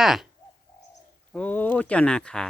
ค่ะ โอ้ เจ้านาคา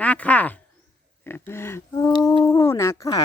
นาคาโอ้ นาคา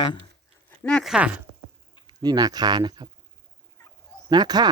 นาคานี่นาคานะครับ นาคา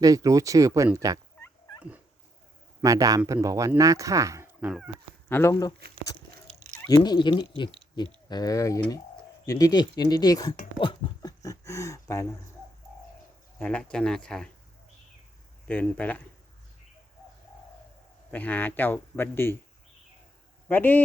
ได้รู้ชื่อเพิ่อนจาก มาดามเพิ่อนบอกว่านาคานะลูกนะเอาลงดูยืนนี่ยืนนี่ยืนยืนเออยืนนี่ยืนดีๆยืนดีๆครับโอ้ไปแล้วไปละเจ้านาคาเดินไปละ หาเจ้าบัดดีบัดดี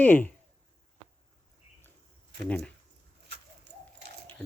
เป็นยังไง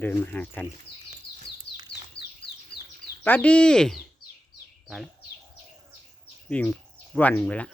เดินมาหากันบัดดีไปแล้ววิ่งวันไปแล้ว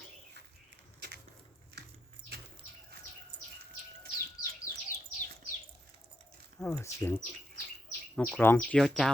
เสียงนกร้องเจียวเจ้า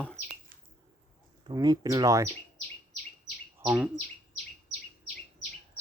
ตรงนี้เป็นรอยของ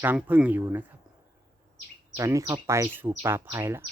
รังพึ่งอยู่นะครับ ตอนนี้เข้าไปสู่ป่าไผ่ละ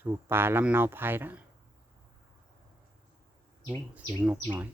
สู่ป่าลำเนาไผ่ละโอ้เสียงนกน้อย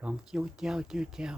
ร้องเจียวเจ้าเจียวเจ้า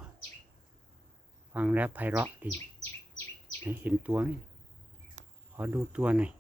ฟังแล้วไพเราะดีเห็นตัวไหมขอดูตัวหน่อย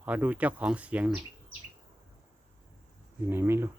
ขอดูเจ้าของเสียงหน่อยอยู่ไหนไม่รู้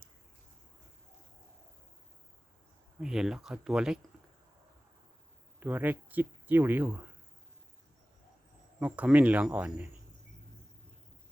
ไม่เห็นแล้วเขาตัวเล็ก ตัวเล็กจิบจิ้วริ้วนกขมิ้นเหลืองอ่อนเนี่ย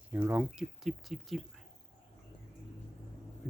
เสียงร้องจิบจิบจิบจิบ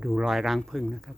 ดูรอยรังพึ่งนะครับ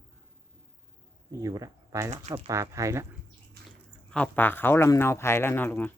อยู่ละไปล้วเข้าป่าไผ่ล้วเข้าป่าเขาลำเนาไผ่แล้วเนาะลุงนะ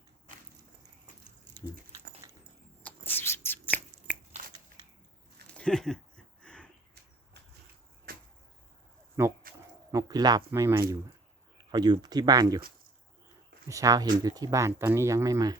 นกนกพิราบไม่มาอยู่ เขาอยู่ที่บ้านอยู่ เมื่อเช้าเห็นอยู่ที่บ้านตอนนี้ยังไม่มา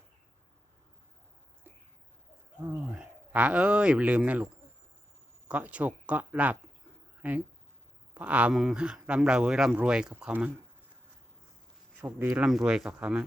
โอ้ยตาเอ้ย ลืมนะลูกเกาะโชคเกาะลาบให้พ่ออามึงร่ำรวยร่ำรวยกับเขามั้งโชคดีร่ำรวยกับเขามั้ง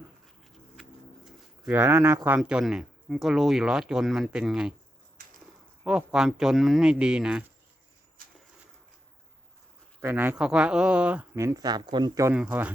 เผื่อแล้วนะความจนเนี่ย มันก็รู้อยู่แล้วจนมันเป็นไง โอ้ความจนมันไม่ดีนะไปไหนเขาก็ว่าเออ เหม็นสาบคนจนเขาว่า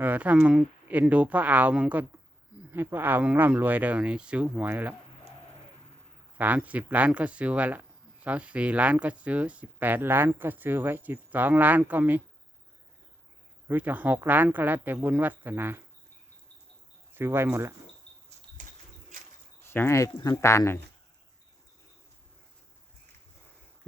เออ ถ้ามึงเอ็นดูพระอาวมึงก็ ให้พระอาวมึงร่ำรวยเดี๋ยวนี้ซื้อหวยแล้วสามสิบล้านก็ซื้อไว้ละสองสี่ล้านก็ซื้อสิบแปดล้านก็ซื้อไว้สิบสองล้านก็มี หรือจะหกล้านก็แล้ว แต่บุญวัฒนา ซื้อไว้หมดละเสียงไอ้น้ำตาลน่ะ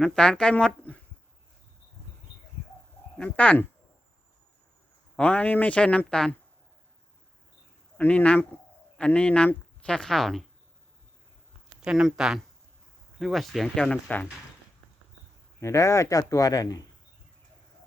น้ำตาลใกล้หมด น้ำตาล อ๋อ อันนี้ไม่ใช่น้ำตาล อันนี้น้ำอันนี้น้ำแช่ข้าวนี่ใช่น้ำตาลนึกว่าเสียงเจ้าน้ำตาลเห็นเด้อเจ้าตัวเด้นี่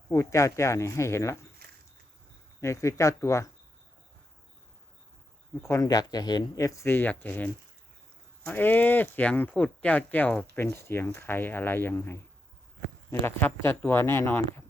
พูดเจ้าเจ้านี่ให้เห็นละนี่คือเจ้าตัว คนอยากจะเห็นเอฟซีอยากจะเห็นว่าเอ๊เสียงพูดเจ้าเจ้าเป็นเสียงใครอะไรยังไงนี่แหละครับเจ้าตัวแน่นอนครับ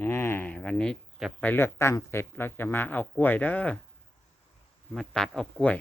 อ่าวันนี้ จะไปเลือกตั้งเสร็จเราจะมาเอากล้วยเด้อมาตัดเอากล้วย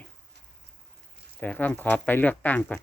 แต่ก็ต้องขอไปเลือกตั้งก่อน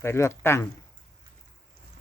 ไปเลือกตั้ง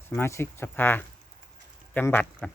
สมาชิกสภาจังหวัดก่อน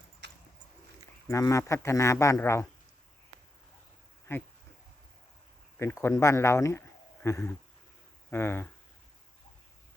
นำมาพัฒนาบ้านเรา ให้ เป็นคนบ้านเราเนี่ยเออ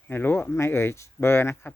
ไม่รู้ไม่เอ่ยเบอร์นะครับ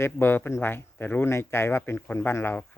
เซฟเบอร์เพิ่นไว้ แต่รู้ในใจว่าเป็นคนบ้านเราครับ